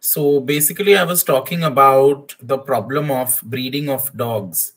So basically, I was talking about the problem of breeding of dogs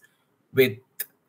with,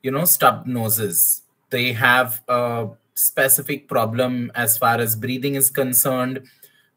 you know, stub noses. They have a specific problem as far as breathing is concerned,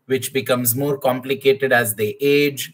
which becomes more complicated as they age.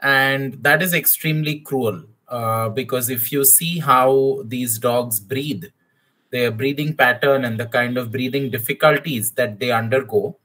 And that is extremely cruel uh, because if you see how these dogs breathe, their breathing pattern and the kind of breathing difficulties that they undergo,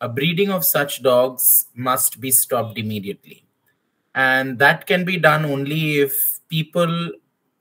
a breeding of such dogs must be stopped immediately. And that can be done only if people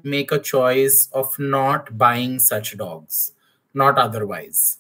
make a choice of not buying such dogs, not otherwise.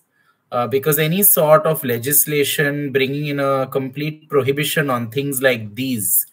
Uh, because any sort of legislation bringing in a complete prohibition on things like these,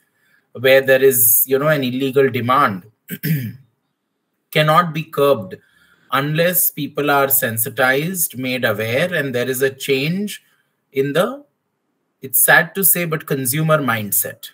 where there is, you know, an illegal demand, cannot be curbed unless people are sensitized, made aware, and there is a change in the, it's sad to say, but consumer mindset.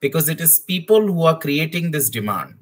Because it is people who are creating this demand.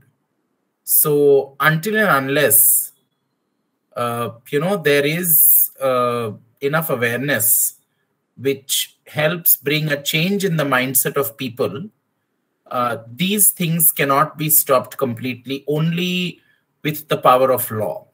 So until and unless, uh, you know, there is uh, enough awareness which helps bring a change in the mindset of people, uh, these things cannot be stopped completely only with the power of law.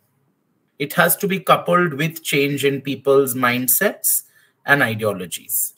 It has to be coupled with change in people's mindsets and ideologies.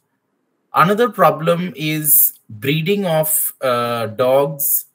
Another problem is breeding of uh, dogs,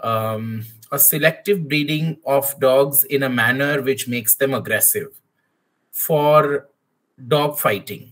um, a selective breeding of dogs in a manner which makes them aggressive for dog fighting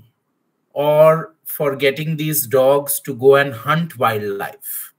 or for getting these dogs to go and hunt wildlife.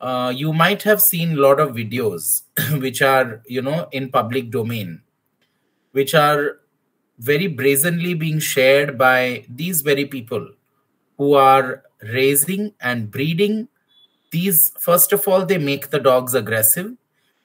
Uh, you might have seen a lot of videos which are, you know, in public domain which are very brazenly being shared by these very people who are raising and breeding. These first of all they make the dogs aggressive.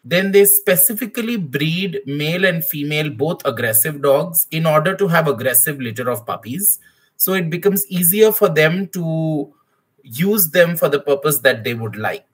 Then they specifically breed male and female both aggressive dogs in order to have aggressive litter of puppies. So it becomes easier for them to use them for the purpose that they would like.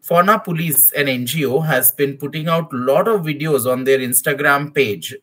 Fauna police an ngo has been putting out a lot of videos on their instagram page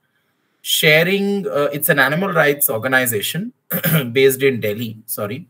sharing uh, it's an animal rights organization based in delhi sorry.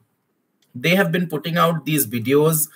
They have been putting out these videos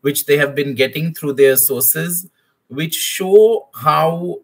which they have been getting through their sources which show how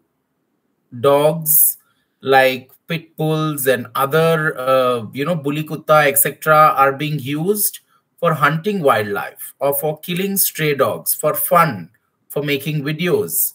dogs like pit bulls and other uh, you know bully kutta etc are being used for hunting wildlife or for killing stray dogs for fun for making videos.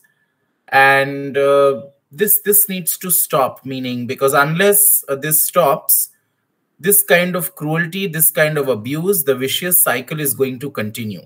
And uh, this this needs to stop meaning because unless uh, this stops this kind of cruelty this kind of abuse the vicious cycle is going to continue.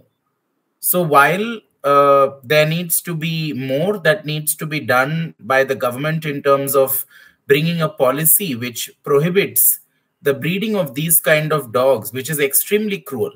So while uh, there needs to be more that needs to be done by the government in terms of bringing a policy which prohibits the breeding of these kind of dogs which is extremely cruel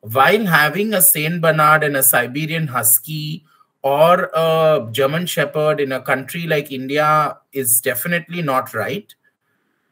while having a saint bernard and a siberian husky or a German Shepherd in a country like India is definitely not right.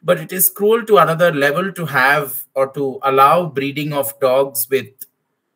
But it is cruel to another level to have or to allow breeding of dogs with,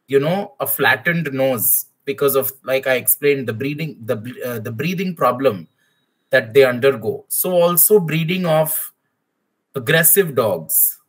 you know, a flattened nose because of, like I explained, the breeding, the uh, the breathing problem that they undergo. So also breeding of aggressive dogs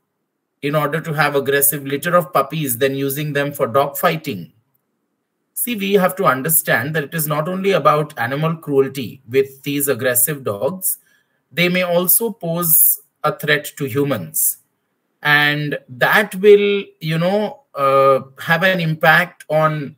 in order to have aggressive litter of puppies, then using them for dog fighting See, we have to understand that it is not only about animal cruelty with these aggressive dogs, they may also pose a threat to humans. And that will, you know, uh, have an impact on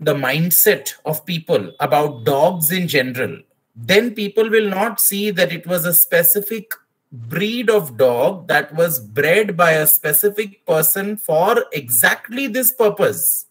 the mindset of people about dogs in general. Then people will not see that it was a specific breed of dog that was bred by a specific person for exactly this purpose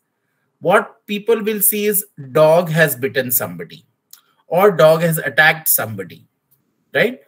what people will see is dog has bitten somebody or dog has attacked somebody right?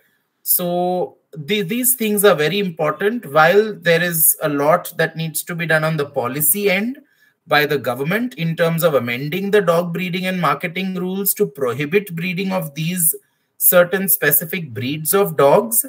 So the, these things are very important. While there is a lot that needs to be done on the policy end by the government in terms of amending the dog breeding and marketing rules to prohibit breeding of these certain specific breeds of dogs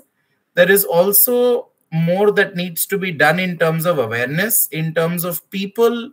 there is also more that needs to be done in terms of awareness in terms of people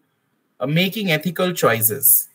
Uh, making ethical choices.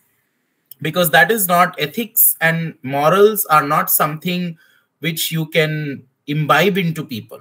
Because that is not ethics and morals are not something which you can imbibe into people.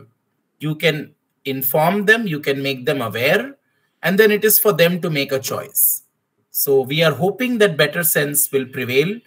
You can inform them you can make them aware and then it is for them to make a choice. So we are hoping that better sense will prevail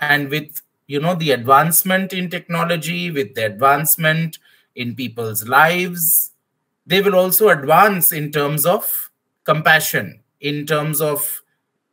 and with you know the advancement in technology with the advancement in people's lives they will also advance in terms of compassion in terms of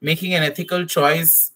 making an ethical choice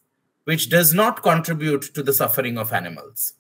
which does not contribute to the suffering of animals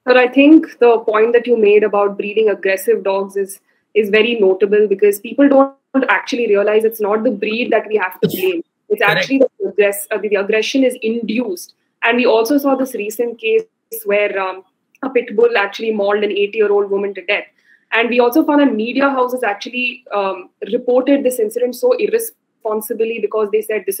but i think the point that you made about breeding aggressive dogs is is very notable because people don't actually realize it's not the breed that we have to blame. It's Correct. actually the, aggress- uh, the aggression is induced. And we also saw this recent case where um, a pit bull actually mauled an 80 year old woman to death. And we also found that media houses actually um, reported this incident so irresponsibly because they said this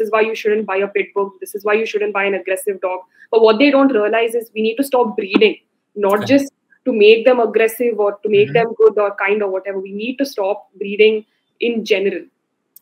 is why you shouldn't buy a pit bull, this is why you shouldn't buy an aggressive dog. But what they don't realize is we need to stop breeding, not just to make them aggressive or to make mm-hmm. them good or kind or whatever. We need to stop breeding in general.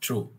True.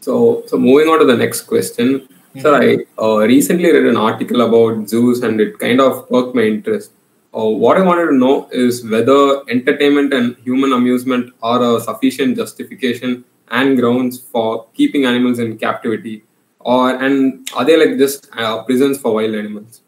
So, so moving on to the next question. Mm-hmm. Sir, I uh, recently read an article about zoos and it kind of perked my interest. Uh, what I wanted to know is whether entertainment and human amusement are a sufficient justification and grounds for keeping animals in captivity or and are they like just uh, prisons for wild animals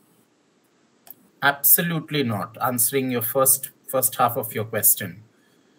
absolutely not answering your first first half of your question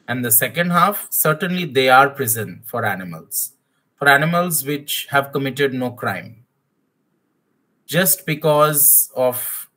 and the second half certainly they are prison for animals for animals which have committed no crime just because of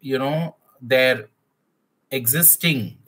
you know their existing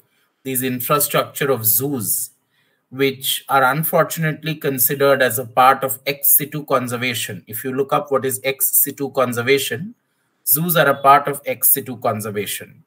these infrastructure of zoos which are unfortunately considered as a part of ex situ conservation. If you look up what is ex situ conservation, zoos are a part of ex situ conservation.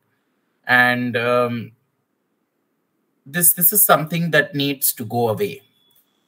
And um, this, this is something that needs to go away.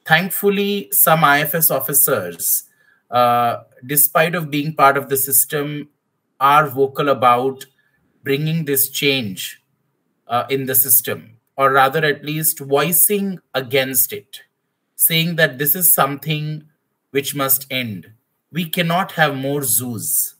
Thankfully, some IFS officers, uh, despite of being part of the system, are vocal about bringing this change uh, in the system or rather at least voicing against it, saying that this is something which must end. We cannot have more zoos.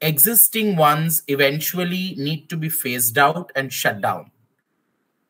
Existing ones eventually need to be phased out and shut down.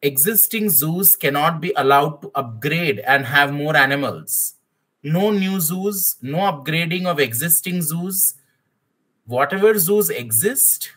Existing zoos cannot be allowed to upgrade and have more animals. No new zoos, no upgrading of existing zoos. Whatever zoos exist,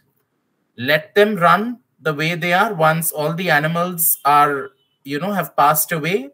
let them run the way they are once all the animals are you know have passed away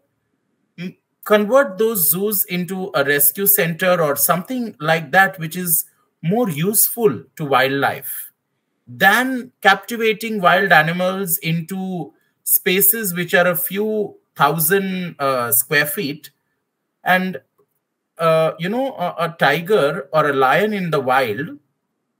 convert those zoos into a rescue center or something like that which is more useful to wildlife than captivating wild animals into spaces which are a few thousand uh, square feet and uh, you know a, a, tiger or a lion in the wild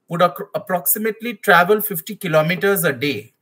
would approximately travel 50 kilometers a day.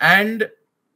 And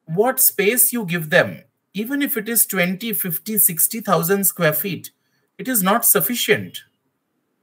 what space you give them even if it is 20 50 60000 square feet it is not sufficient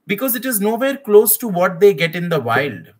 because it is nowhere close to what they get in the wild.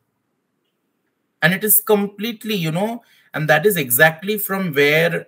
And it is completely you know and that is exactly from where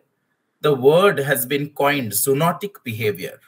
the word has been coined zoonotic behavior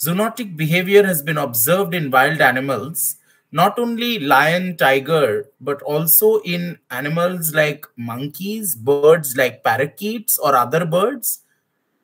zoonotic behavior has been observed in wild animals not only lion, tiger, but also in animals like monkeys, birds like parakeets or other birds,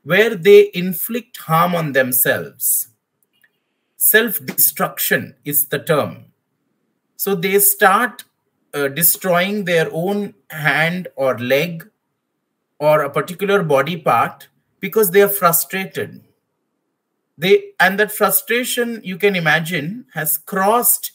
where they inflict harm on themselves. Self destruction is the term. So they start uh, destroying their own hand or leg or a particular body part because they are frustrated. They and that frustration you can imagine has crossed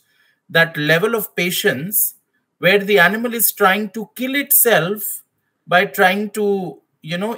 that level of patience where the animal is trying to kill itself by trying to you know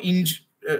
uh,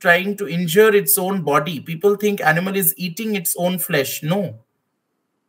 trying to injure its own body. People think animal is eating its own flesh. No.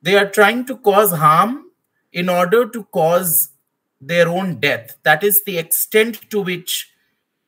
They are trying to cause harm in order to cause their own death. That is the extent to which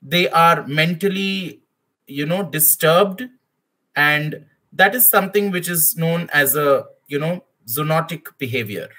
they are mentally you know disturbed and that is something which is known as a you know zoonotic behavior.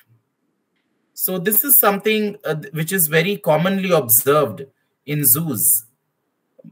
So this is something uh, which is very commonly observed in zoos,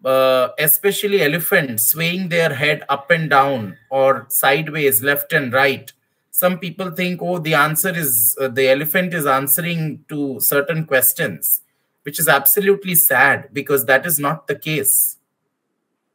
uh, especially elephants swaying their head up and down or sideways, left and right. Some people think, oh, the answer is uh, the elephant is answering to certain questions. which is absolutely sad because that is not the case.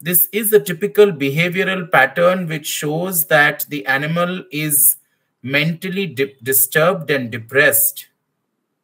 This is a typical behavioral pattern which shows that the animal is mentally di disturbed and depressed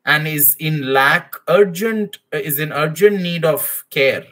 and is in lack urgent is in urgent need of care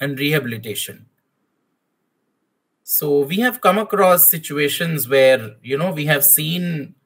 and rehabilitation. So we have come across situations where you know we have seen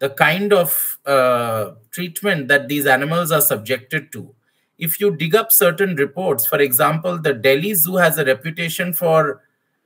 the kind of uh, treatment that these animals are subjected to if you dig up certain reports for example the delhi zoo has a reputation for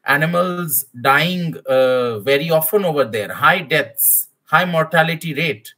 animals dying uh, very often over there. High deaths high mortality rate.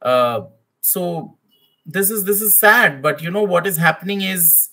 Uh, so this is this is sad but you know what is happening is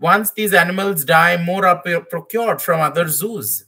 once these animals die more are procured from other zoos.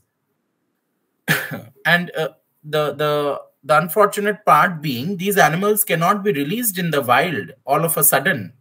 And uh, the the the unfortunate part being these animals cannot be released in the wild all of a sudden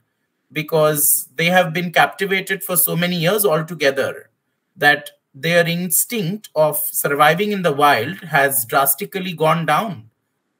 because they have been captivated for so many years altogether that their instinct of surviving in the wild has drastically gone down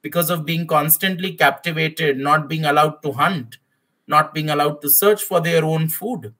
because of being constantly captivated, not being allowed to hunt, not being allowed to search for their own food.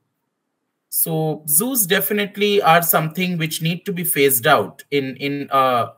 So zoos definitely are something which need to be phased out in in a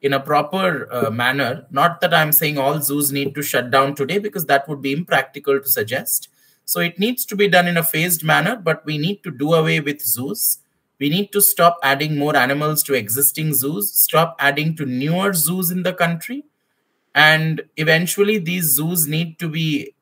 in a proper uh, manner. Not that I'm saying all zoos need to shut down today because that would be impractical to suggest. So it needs to be done in a phased manner, but we need to do away with zoos we need to stop adding more animals to existing zoos, stop adding to newer zoos in the country. And eventually, these zoos need to be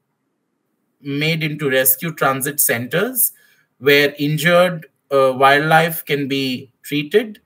made into rescue transit centers where injured uh, wildlife can be treated,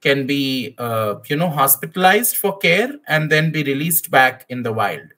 can be, uh, you know, hospitalized for care, and then be released back in the wild.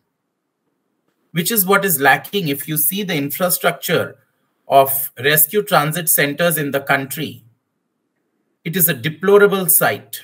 Which is what is lacking. If you see the infrastructure of rescue transit centers in the country, it is a deplorable sight.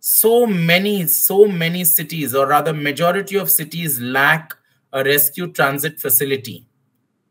So many, so many cities, or rather, majority of cities lack a rescue transit facility,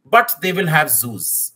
but they will have zoos,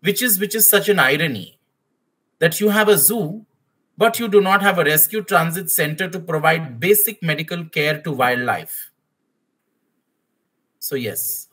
which is which is such an irony that you have a zoo, but you do not have a rescue transit center to provide basic medical care to wildlife. So yes,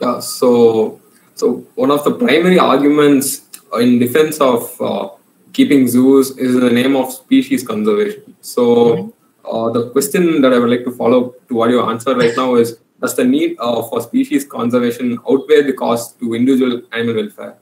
Yeah, so so one of the primary arguments in defense of uh, keeping zoos is in the name of species conservation. So uh, the question that I would like to follow to what you answer right now is: Does the need uh, for species conservation outweigh the cost to individual animal welfare?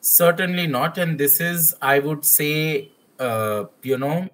Certainly not, and this is, I would say, uh, you know,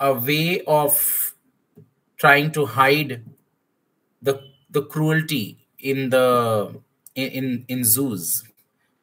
a way of trying to hide the the cruelty in the in in zoos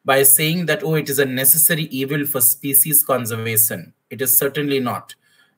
by saying that oh it is a necessary evil for species conservation. It is certainly not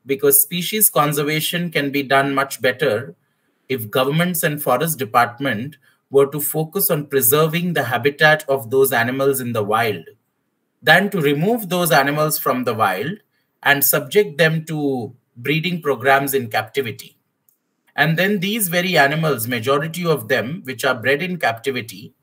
because species conservation can be done much better if governments and forest department were to focus on preserving the habitat of those animals in the wild than to remove those animals from the wild and subject them to breeding programs in captivity and then these very animals, majority of them, which are bred in captivity,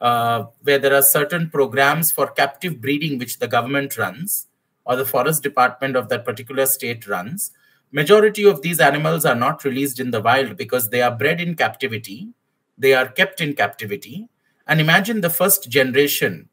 uh, where there are certain programs for captive breeding which the government runs or the forest department of that particular state runs, majority of these animals are not released in the wild because they are bred in captivity. They are kept in captivity. And imagine the first generation.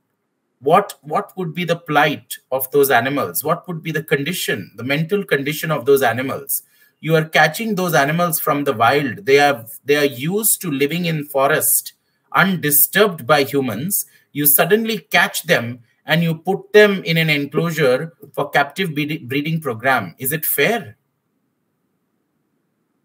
What, what would be the plight of those animals? What would be the condition, the mental condition of those animals? you are catching those animals from the wild. They are they are used to living in forest undisturbed by humans. You suddenly catch them and you put them in an enclosure for captive breeding program. Is it fair?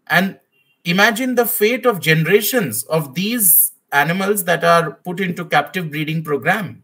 And imagine the fate of generations of these animals that are put into captive breeding program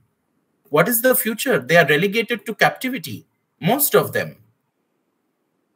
what is the future? They are relegated to captivity most of them.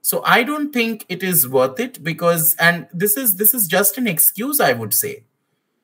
So i don't think it is worth it because and this is this is just an excuse i would say.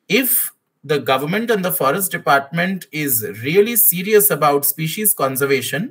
If the government and the forest department is really serious about species conservation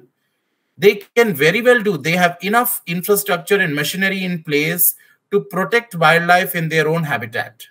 they can very well do. They have enough infrastructure and machinery in place to protect wildlife in their own habitat.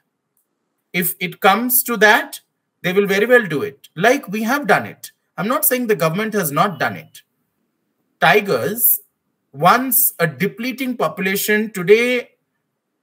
If it comes to that they will very well do it like we have done it i'm not saying the government has not done it. Tigers once a depleting population today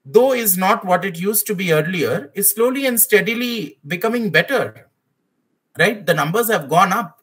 though is not what it used to be earlier is slowly and steadily becoming better right? The numbers have gone up.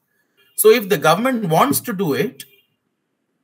So if the government wants to do it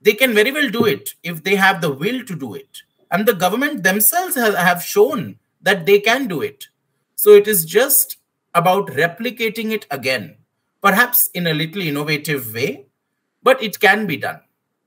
they can very well do it if they have the will to do it. And the government themselves have shown that they can do it. So it is just about replicating it again perhaps in a little innovative way but it can be done.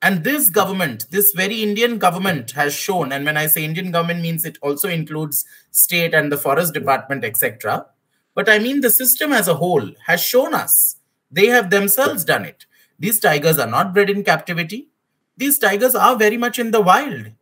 And this government this very indian government has shown and when i say indian government means it also includes state and the forest department etc but i mean the system as a whole has shown us they have themselves done it. These tigers are not bred in captivity. These tigers are very much in the wild.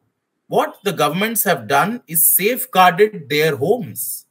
What the governments have done is safeguarded their homes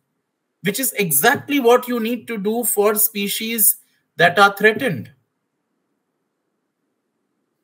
which is exactly what you need to do for species that are threatened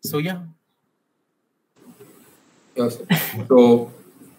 so yeah. Yes. So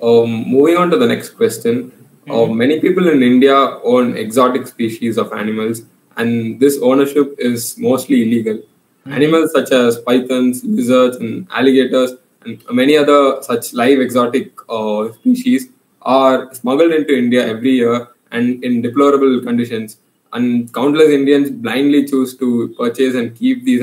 um, moving on to the next question. Uh, mm-hmm. Uh, many people in India own exotic species of animals, and this ownership is mostly illegal. Mm-hmm. Animals such as pythons, lizards, and alligators, and many other such live exotic uh, species are smuggled into India every year and in deplorable conditions. And countless Indians blindly choose to purchase and keep these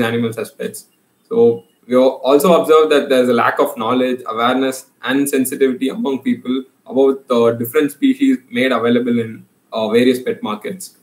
animals as pets. So we also observe that there's a lack of knowledge, awareness, and sensitivity among people about the different species made available in uh, various pet markets.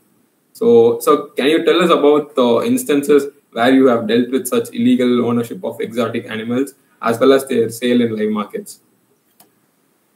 So, so can you tell us about the instances where you have dealt with such illegal ownership of exotic animals as well as their sale in live markets?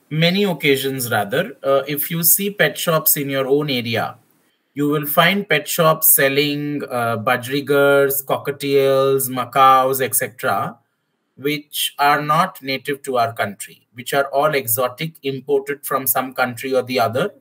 Many occasions, rather. Uh, if you see pet shops in your own area, you will find pet shops selling uh, budgerigars, cockatiels, macaws, etc., which are not native to our country, which are all exotic, imported from some country or the other.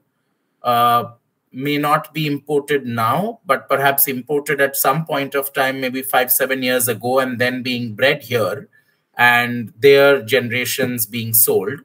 Uh, may not be imported now, but perhaps imported at some point of time, maybe five, seven years ago, and then being bred here and their generations being sold.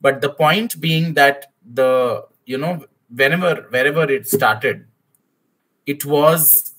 But the point being that the, you know, whenever, wherever it started, it was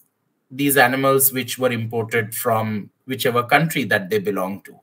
these animals which were imported from whichever country that they belong to.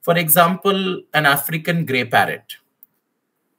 For example, an African grey parrot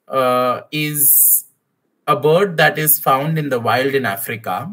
uh, is a bird that is found in the wild in Africa.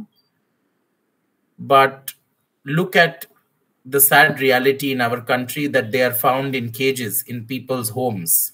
But look at the sad reality in our country that they are found in cages in people's homes.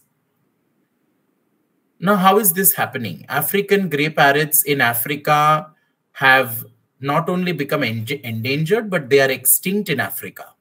Now, how is this happening? African grey parrots in Africa have not only become endangered, but they are extinct in Africa.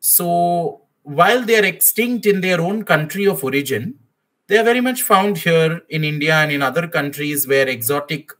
So while they are extinct in their own country of origin, they are very much found here in India and in other countries where exotic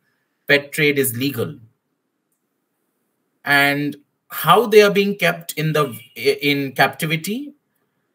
pet trade is legal. And how they are being kept in the in captivity.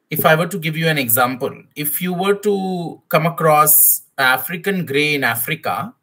If I were to give you an example, if you were to come across African grey in Africa,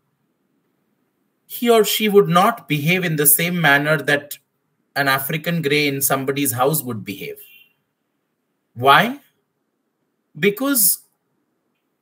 he or she would not behave in the same manner that an African grey in somebody's house would behave. Why? Because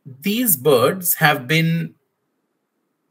these birds have been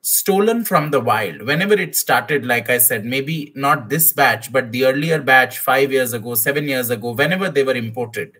stolen from the wild. Whenever it started, like I said, maybe not this batch, but the earlier batch five years ago, seven years ago, whenever they were imported,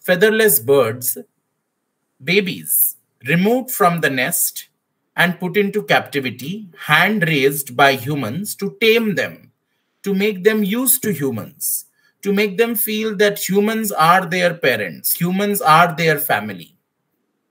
featherless birds, babies, removed from the nest and put into captivity, hand raised by humans to tame them, to make them used to humans, to make them feel that humans are their parents, humans are their family.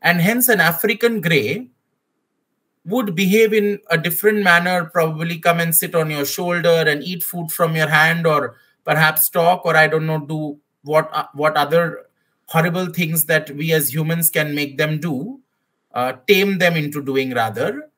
And hence, an African grey would behave in a different manner, probably come and sit on your shoulder and eat food from your hand, or perhaps talk, or I don't know, do what, what other horrible things that we as humans can make them do uh, tame them into doing rather.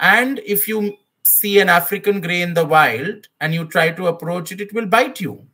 And if you see an African grey in the wild and you try to approach it, it will bite you.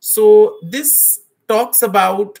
So this talks about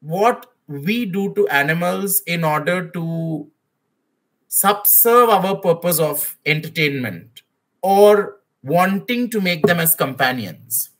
what we do to animals in order to subserve our purpose of entertainment or wanting to make them as companions.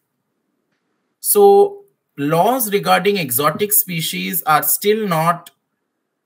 So laws regarding exotic species are still not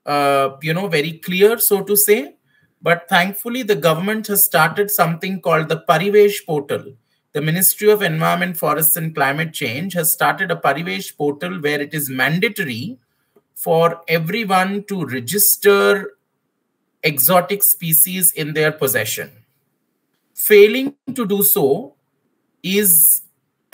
uh, you know, very clear, so to say. But thankfully, the government has started something called the Parivesh portal. the Ministry of Environment, Forests and Climate Change has started a Parivesh portal where it is mandatory for everyone to register exotic species in their possession. Failing to do so is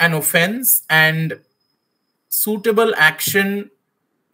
an offense and suitable action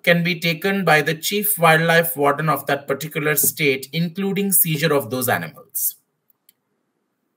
can be taken by the chief wildlife warden of that particular state, including seizure of those animals.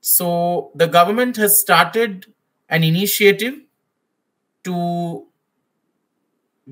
So the government has started an initiative to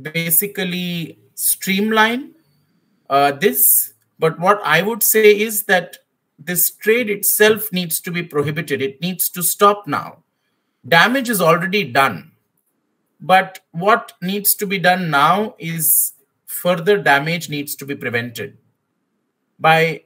basically streamline uh, this. But what I would say is that this trade itself needs to be prohibited. It needs to stop now. Damage is already done. But what needs to be done now is further damage needs to be prevented by,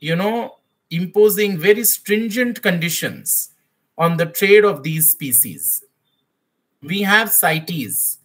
you know, imposing very stringent conditions on the trade of these species. We have CITES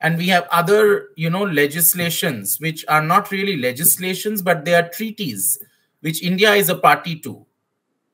and we have other, you know, legislations which are not really legislations, but they are treaties which India is a party to.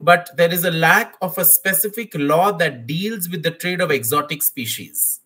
But there is a lack of a specific law that deals with the trade of exotic species.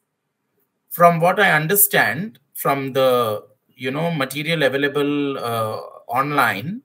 From what I understand from the, you know, material available uh, online,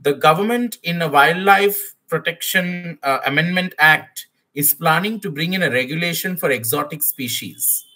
the government in a wildlife protection uh, amendment act is planning to bring in a regulation for exotic species.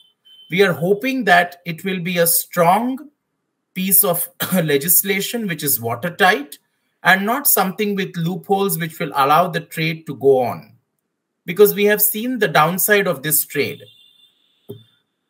We are hoping that it will be a strong piece of legislation which is watertight and not something with loopholes which will allow the trade to go on. Because we have seen the downside of this trade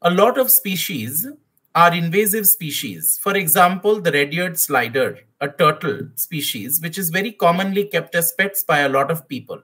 a lot of species are invasive species. For example, the red-eared slider, a turtle species, which is very commonly kept as pets by a lot of people.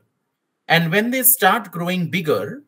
And when they start growing bigger,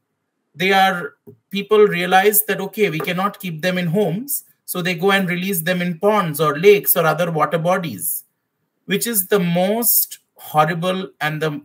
they are people realize that okay, we cannot keep them in homes, so they go and release them in ponds or lakes or other water bodies, which is the most horrible and the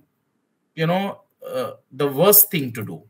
you know uh, the worst thing to do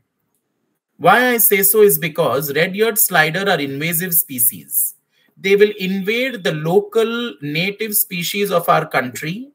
why I say so is because red-eared slider are invasive species. They will invade the local native species of our country,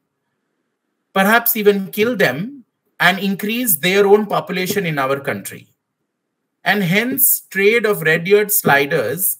perhaps even kill them and increase their own population in our country. And hence, trade of red-eared sliders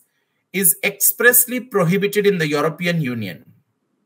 is expressly prohibited in the European Union.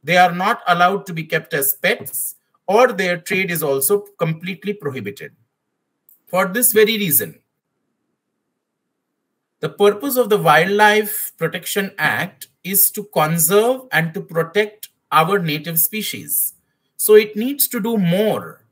They are not allowed to be kept as pets or their trade is also completely prohibited. For this very reason, the purpose of the Wildlife Protection Act is to conserve and to protect our native species. So it needs to do more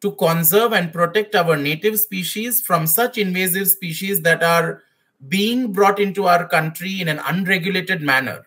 to conserve and protect our native species from such invasive species that are being brought into our country in an unregulated manner.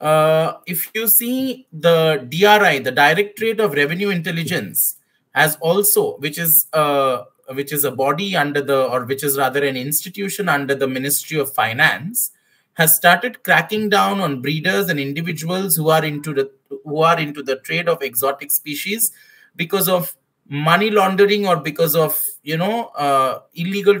Uh, if you see the DRI, the Directorate of Revenue Intelligence, has also, which is uh, which is a body under the, or which is rather an institution under the Ministry of Finance, has started cracking down on breeders and individuals who are into the who are into the trade of exotic species because of money laundering or because of you know uh, illegal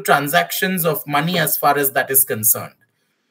transactions of money as far as that is concerned.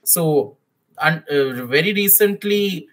So, and, uh, very recently,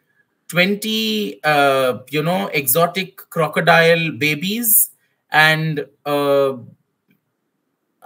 20 uh, you know exotic crocodile babies and uh,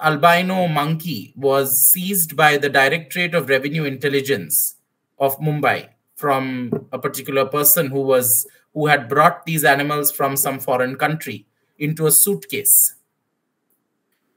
albino monkey was seized by the Directorate of Revenue Intelligence of Mumbai from a particular person who was who had brought these animals from some foreign country into a suitcase.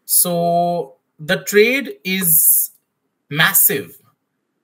So the trade is massive.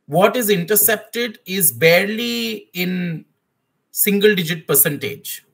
What is intercepted is barely in single digit percentage.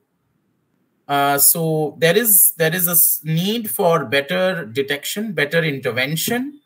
Uh, so there is there is a need for better detection, better intervention,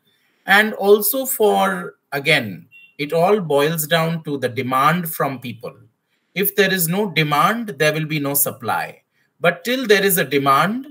and also for again, it all boils down to the demand from people. If there is no demand, there will be no supply. But till there is a demand,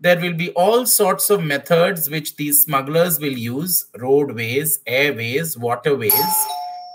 there will be all sorts of methods which these smugglers will use: roadways, airways, waterways,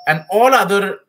and all other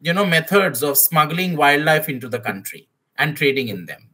you know methods of smuggling wildlife into the country and trading in them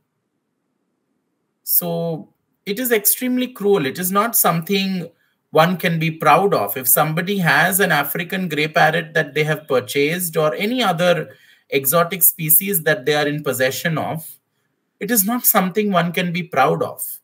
so it is extremely cruel. It is not something one can be proud of. If somebody has an African grey parrot that they have purchased or any other exotic species that they are in possession of, it is not something one can be proud of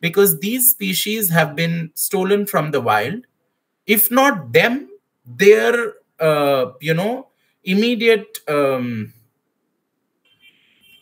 because these species have been stolen from the wild. If not them, their uh, you know immediate um,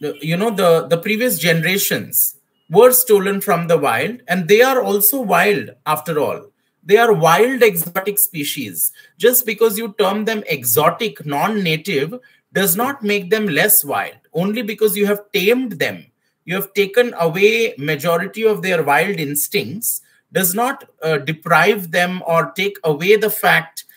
you know the the previous generations were stolen from the wild and they are also wild after all. They are wild exotic species. Just because you term them exotic non-native does not make them less wild. Only because you have tamed them you have taken away majority of their wild instincts does not uh, deprive them or take away the fact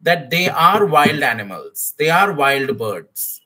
that they are wild animals. They are wild birds.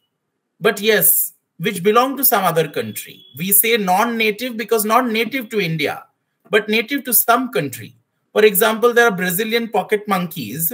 But yes which belong to some other country. We say non-native because not native to India, but native to some country. For example, there are Brazilian pocket monkeys,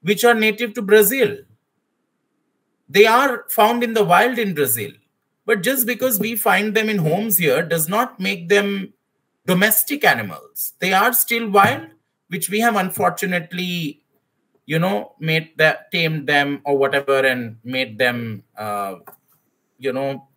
which are native to Brazil. They are found in the wild in Brazil. But just because we find them in homes here does not make them domestic animals. They are still wild, which we have unfortunately, you know, made that tamed them or whatever and made them uh, you know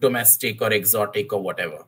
domestic or exotic or whatever.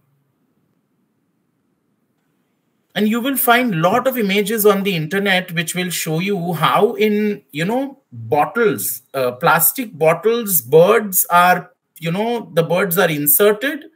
And you will find a lot of images on the internet which will show you how in you know bottles uh, plastic bottles birds are you know the birds are inserted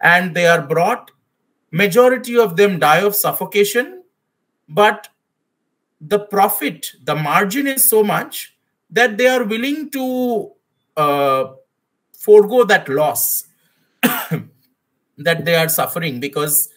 and they are brought. Majority of them die of suffocation but the profit the margin is so much that they are willing to uh, forego that loss that they are suffering because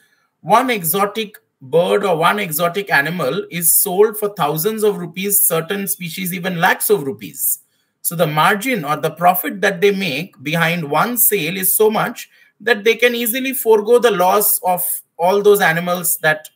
one exotic bird or one exotic animal is sold for thousands of rupees, certain species even lakhs of rupees. So the margin or the profit that they make behind one sale is so much that they can easily forego the loss of all those animals that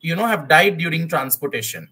you know have died during transportation.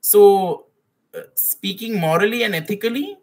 So uh, speaking morally and ethically,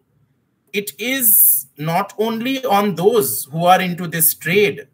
it is not only on those who are into this trade,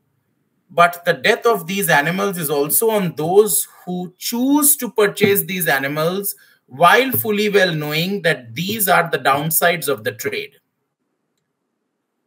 but the death of these animals is also on those who choose to purchase these animals while fully well knowing that these are the downsides of the trade.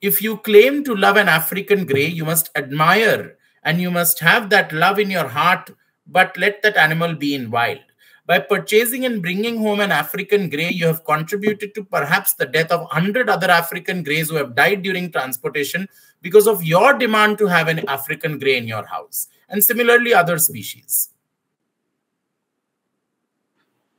If you claim to love an African grey, you must admire and you must have that love in your heart, but let that animal be in wild. By purchasing and bringing home an African grey, you have contributed to perhaps the death of 100 other African greys who have died during transportation because of your demand to have an African grey in your house. And similarly, other species.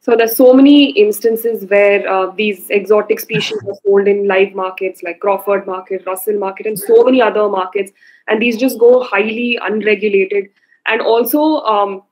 So there's so many instances where uh, these exotic species are sold in live markets like Crawford Market, Russell Market, and so many other markets, and these just go highly unregulated. And also, um,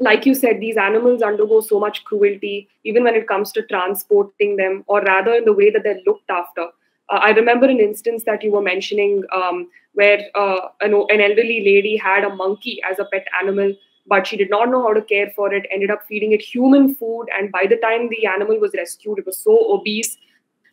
like you said, these animals undergo so much cruelty, even when it comes to transporting them, or rather in the way that they're looked after. Uh, I remember an instance that you were mentioning um, where uh, an, an elderly lady had a monkey as a pet animal, but she did not know how to care for it, ended up feeding it human food. And by the time the animal was rescued, it was so obese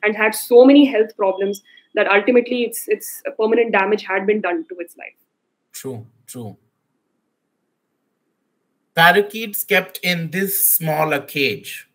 and had so many health problems that ultimately its, its permanent damage had been done to its life. True, true parakeets kept in this small a cage.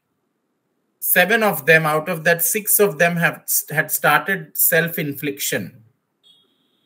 Seven of them, out of that, six of them have had started self-infliction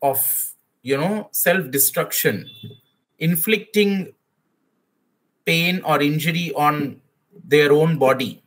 of, you know, self-destruction, inflicting pain or injury on their own body.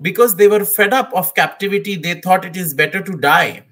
Because they were fed up of captivity, they thought it is better to die.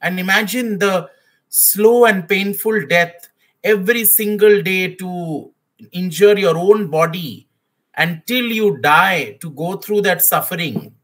And imagine the slow and painful death every single day to injure your own body until you die to go through that suffering.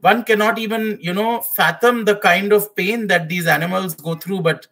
One cannot even you know fathom the kind of pain that these animals go through but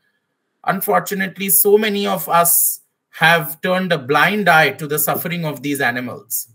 unfortunately so many of us have turned a blind eye to the suffering of these animals.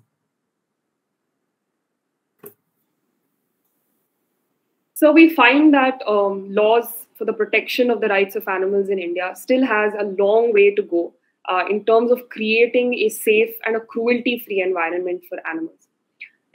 So we find that um, laws for the protection of the rights of animals in india still has a long way to go uh, in terms of creating a safe and a cruelty free environment for animals.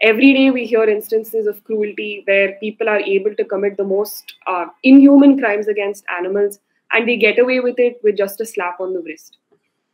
Every day we hear instances of cruelty where people are able to commit the most uh, inhuman crimes against animals and they get away with it with just a slap on the wrist.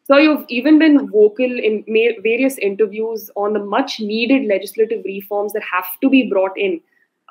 So you've even been vocal in various interviews on the much needed legislative reforms that have to be brought in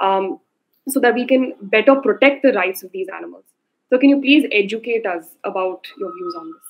um, so that we can better protect the rights of these animals. So can you please educate us about your views on this?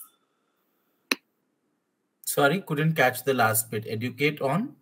Sorry, couldn't catch the last bit. Educate on?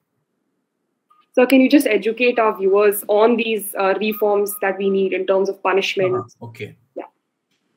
So, can you just educate our viewers on these uh, reforms that we need in terms of punishment? Uh-huh. Okay. Yeah.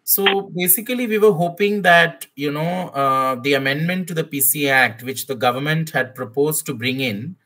So basically, we were hoping that you know uh, the amendment to the PC Act, which the government had proposed to bring in,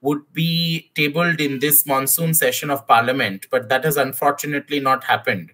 would be tabled in this monsoon session of Parliament, but that has unfortunately not happened.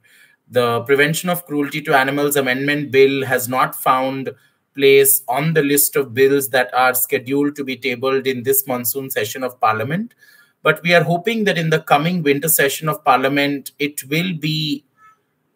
The Prevention of Cruelty to Animals Amendment Bill has not found place on the list of bills that are scheduled to be tabled in this monsoon session of Parliament. But we are hoping that in the coming winter session of Parliament, it will be,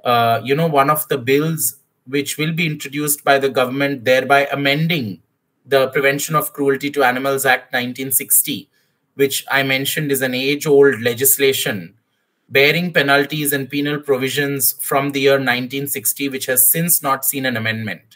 uh, you know, one of the bills which will be introduced by the government, thereby amending the Prevention of Cruelty to Animals Act 1960, which I mentioned is an age old legislation bearing penalties and penal provisions from the year 1960, which has since not seen an amendment.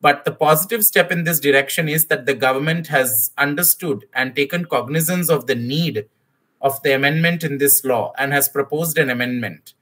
But the positive step in this direction is that the government has understood and taken cognizance of the need of the amendment in this law and has proposed an amendment.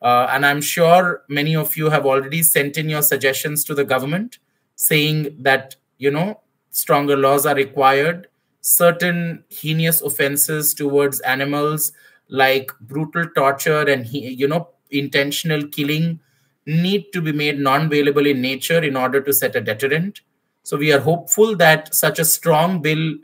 Uh, and I'm sure many of you have already sent in your suggestions to the government saying that, you know, stronger laws are required. Certain heinous offenses towards animals like brutal torture and, you know, intentional killing need to be made non-bailable in nature in order to set a deterrent. So we are hopeful that such a strong bill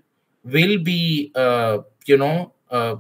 will be, uh, you know, uh,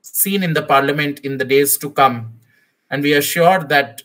seen in the parliament in the days to come. And we are sure that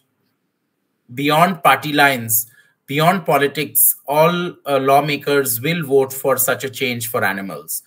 beyond party lines, beyond politics, all uh, lawmakers will vote for such a change for animals.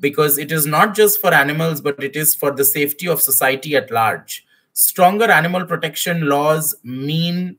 Because it is not just for animals, but it is for the safety of society at large stronger animal protection laws mean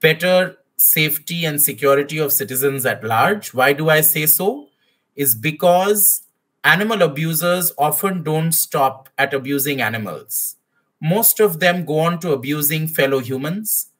better safety and security of citizens at large. Why do I say so? Is because animal abusers often don't stop at abusing animals. Most of them go on to abusing fellow humans,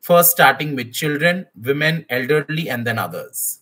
first starting with children, women, elderly, and then others.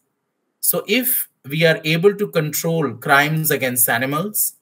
So, if we are able to control crimes against animals,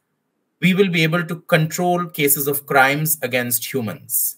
we will be able to control cases of crimes against humans.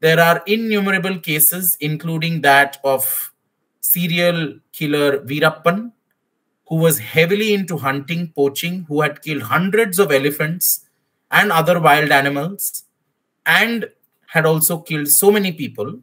There are innumerable cases, including that of serial killer Veerappan, who was heavily into hunting, poaching, who had killed hundreds of elephants and other wild animals, and had also killed so many people.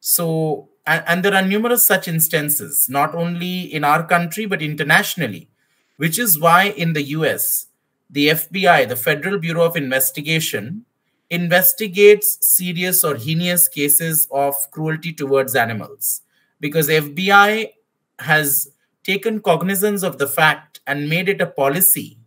So, and, and there are numerous such instances, not only in our country, but internationally, which is why in the US, the FBI, the Federal Bureau of Investigation, investigates serious or heinous cases of cruelty towards animals because FBI has taken cognizance of the fact and made it a policy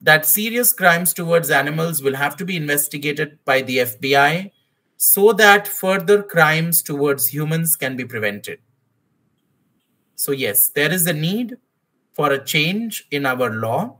that serious crimes towards animals will have to be investigated by the FBI so that further crimes towards humans can be prevented. So, yes, there is a need for a change in our law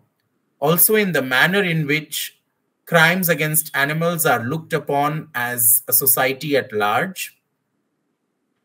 also in the manner in which crimes against animals are looked upon as a society at large,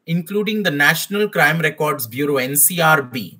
including the National Crime Records Bureau, NCRB,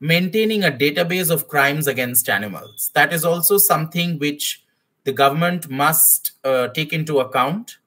maintaining a database of crimes against animals. That is also something which the government must uh, take into account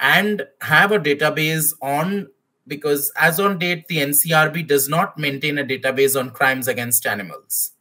and have a database on because as on date the ncrb does not maintain a database on crimes against animals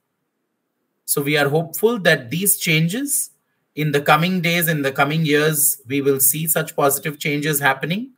so we are hopeful that these changes in the coming days, in the coming years, we will see such positive changes happening.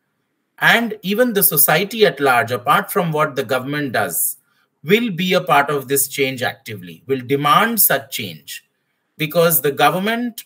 And even the society at large, apart from what the government does, will be a part of this change actively, will demand such change because the government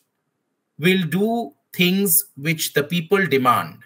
will do things which the people demand.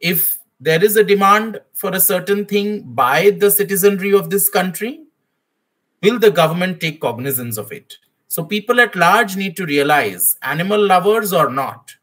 If there is a demand for a certain thing by the citizenry of this country, will the government take cognizance of it? So people at large need to realize, animal lovers or not,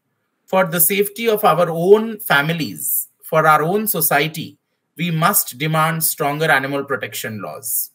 for the safety of our own families, for our own society, we must demand stronger animal protection laws.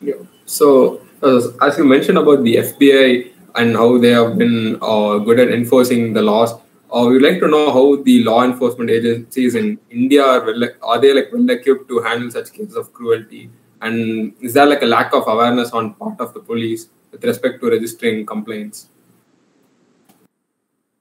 Yeah. So, uh, as you mentioned about the FBI and how they have been uh, good at enforcing the laws, uh, we'd like to know how the law enforcement agencies in India are, well, are they like well equipped to handle such cases of cruelty? And is there like a lack of awareness on part of the police with respect to registering complaints?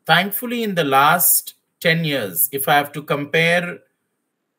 Thankfully, in the last 10 years, if I have to compare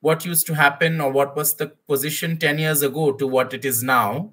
what used to happen or what was the position 10 years ago to what it is now,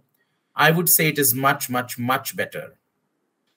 I would say it is much, much, much better.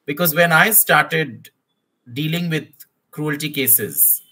Because when I started dealing with cruelty cases,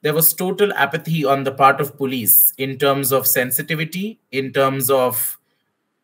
there was total apathy on the part of police in terms of sensitivity, in terms of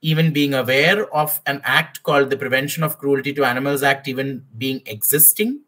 even being aware of an act called the Prevention of Cruelty to Animals Act even being existing.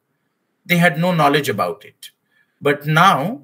They had no knowledge about it. But now,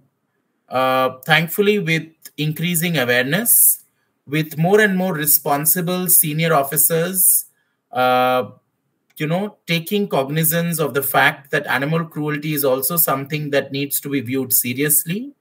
uh, thankfully, with increasing awareness, with more and more responsible senior officers, uh, you know, taking cognizance of the fact that animal cruelty is also something that needs to be viewed seriously,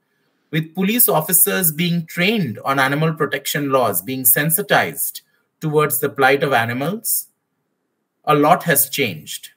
with police officers being trained on animal protection laws, being sensitized towards the plight of animals, a lot has changed.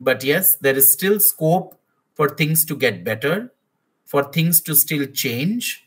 But yes, there is still scope for things to get better, for things to still change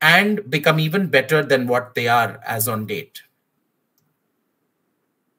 and become even better than what they are as on date.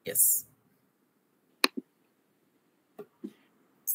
Yes.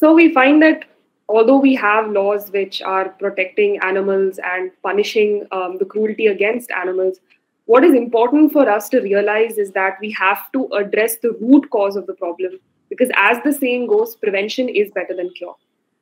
So we find that although we have laws which are protecting animals and punishing um, the cruelty against animals, what is important for us to realize is that we have to address the root cause of the problem because as the saying goes prevention is better than cure.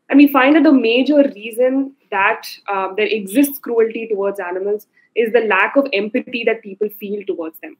And we find that the major reason that um, there exists cruelty towards animals is the lack of empathy that people feel towards them.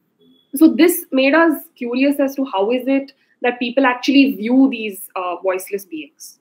So this made us curious as to how is it that people actually view these uh, voiceless beings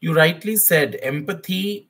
you rightly said empathy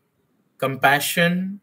compassion,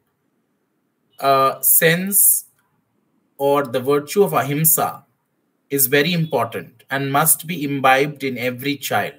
uh, sense, or the virtue of ahimsa is very important and must be imbibed in every child.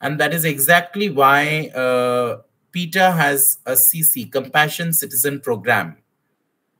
And that is exactly why uh, PETA has a CC, Compassionate Citizen Program,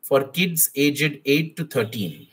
for kids aged 8 to 13.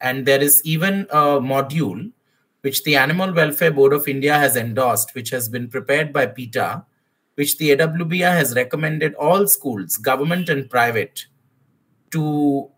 And there is even a module which the Animal Welfare Board of India has endorsed, which has been prepared by PETA, which the AWBI has recommended all schools, government and private, to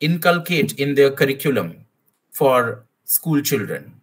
inculcate in their curriculum for school children.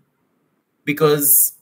Because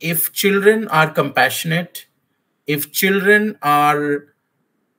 if children are compassionate, if children are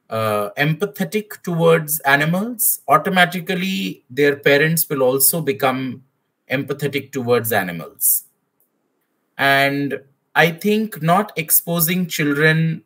uh, empathetic towards animals, automatically their parents will also become empathetic towards animals. And I think not exposing children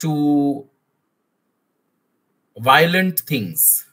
to violent things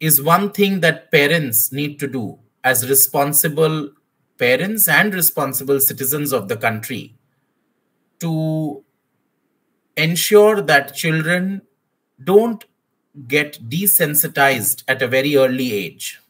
is one thing that parents need to do as responsible parents and responsible citizens of the country to ensure that children don't get desensitized at a very early age.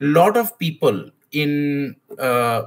A lot of people in uh,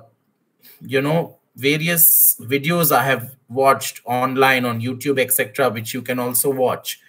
you know various videos i have watched online on youtube etc which you can also watch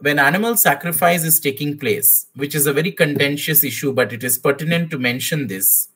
when animal sacrifice is taking place which is a very contentious issue but it is pertinent to mention this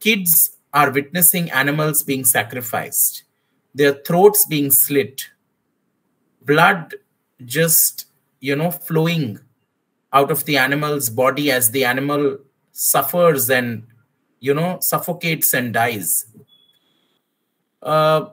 kids are witnessing animals being sacrificed their throats being slit blood just you know flowing out of the animal's body as the animal suffers and you know, suffocates and dies. Uh,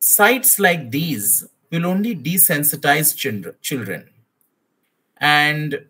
sights like these will only desensitize children. And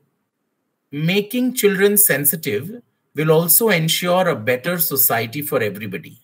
making children sensitive will also ensure a better society for everybody.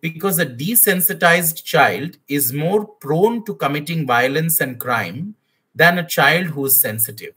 Because a desensitized child is more prone to committing violence and crime than a child who is sensitive.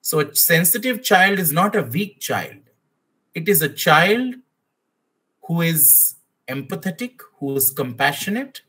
So, a sensitive child is not a weak child. It is a child who is empathetic, who is compassionate,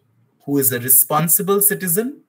who is a responsible citizen,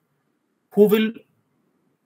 who will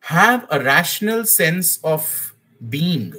have a rational sense of being.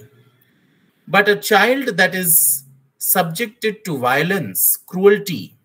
But a child that is subjected to violence, cruelty,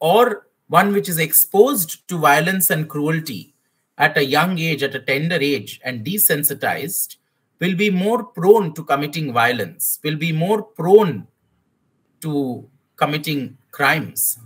or one which is exposed to violence and cruelty at a young age, at a tender age, and desensitized, will be more prone to committing violence, will be more prone to committing crimes.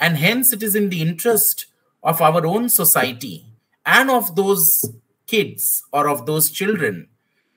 And hence, it is in the interest of our own society and of those kids or of those children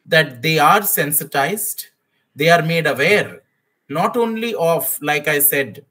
that they are sensitized, they are made aware not only of, like I said,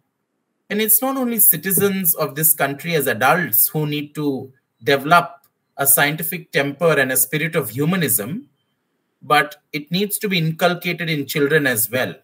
And it's not only citizens of this country as adults who need to develop a scientific temper and a spirit of humanism, but it needs to be inculcated in children as well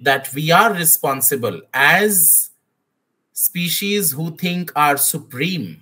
that we are responsible as species who think are supreme,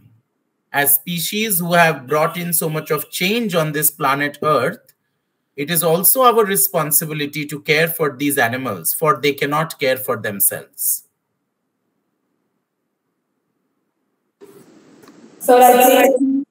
as species who have brought in so much of change on this planet Earth, it is also our responsibility to care for these animals, for they cannot care for themselves. So, I think,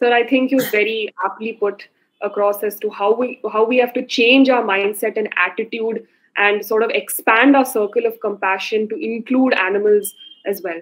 sir, I think you very aptly put across as to how we how we have to change our mindset and attitude and sort of expand our circle of compassion to include animals as well.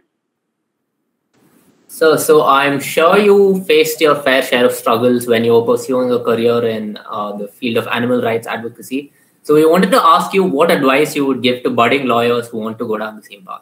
So, so I'm sure you faced your fair share of struggles when you were pursuing a career in uh, the field of animal rights advocacy. So, we wanted to ask you what advice you would give to budding lawyers who want to go down the same path.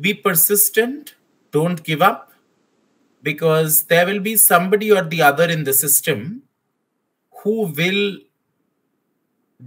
Be persistent. Don't give up because there will be somebody or the other in the system who will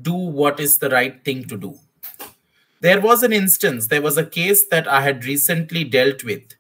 do what is the right thing to do. There was an instance, there was a case that I had recently dealt with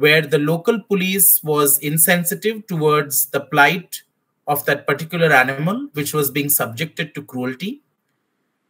where the local police was insensitive towards the plight of that particular animal which was being subjected to cruelty.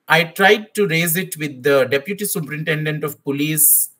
I tried to raise it with the deputy superintendent of police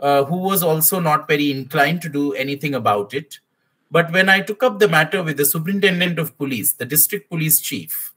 uh, who was also not very inclined to do anything about it. But when I took up the matter with the superintendent of police, the district police chief,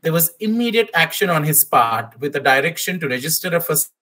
there was immediate action on his part with a direction to register a first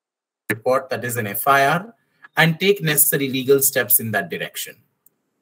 report, that is an FIR, and take necessary legal steps in that direction.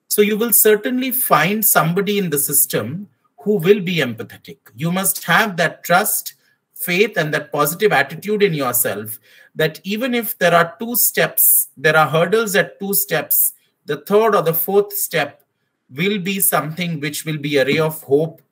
So you will certainly find somebody in the system who will be empathetic. You must have that trust, faith, and that positive attitude in yourself that even if there are two steps, there are hurdles at two steps, the third or the fourth step will be something which will be a ray of hope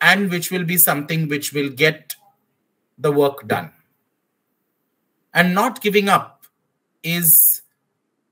and which will be something which will get the work done. And not giving up is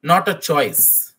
not a choice.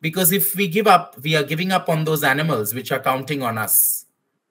Because if we give up, we are giving up on those animals which are counting on us.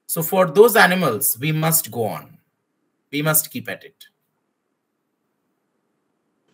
So for those animals, we must go on. We must keep at it.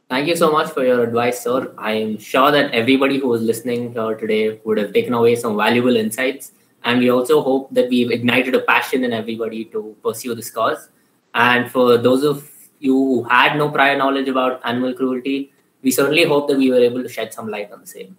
Thank you so much for your advice, sir. I am sure that everybody who is listening here today would have taken away some valuable insights. And we also hope that we've ignited a passion in everybody to pursue this cause. And for those of you who had no prior knowledge about animal cruelty, we certainly hope that we were able to shed some light on the same.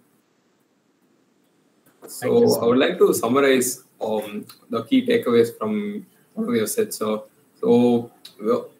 So, I would like to summarize um, the key takeaways from what we have said. So, so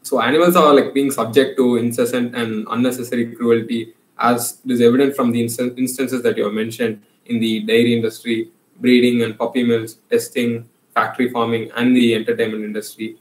so animals are like being subject to incessant and unnecessary cruelty as is evident from the inst- instances that you have mentioned in the dairy industry breeding and puppy mills testing factory farming and the entertainment industry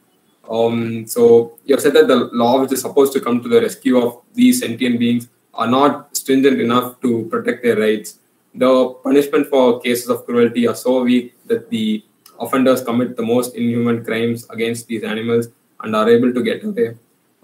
um, so you have said that the law which is supposed to come to the rescue of these sentient beings are not stringent enough to protect their rights the punishment for cases of cruelty are so weak that the offenders commit the most inhuman crimes against these animals and are able to get away.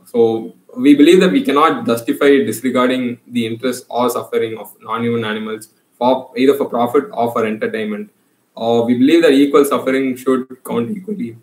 So we believe that we cannot justify disregarding the interest or suffering of non-human animals for either for profit or for entertainment. Uh, we believe that equal suffering should count equally.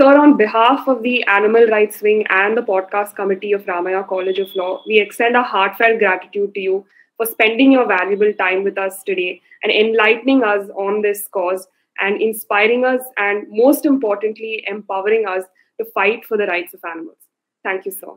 Sir, on behalf of the Animal Rights Wing and the podcast committee of Ramaiah College of Law, we extend our heartfelt gratitude to you for spending your valuable time with us today and enlightening us on this cause and inspiring us and most importantly empowering us to fight for the rights of animals. Thank you sir.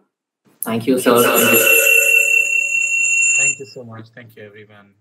Thank you sir. Thank you so much. Thank you everyone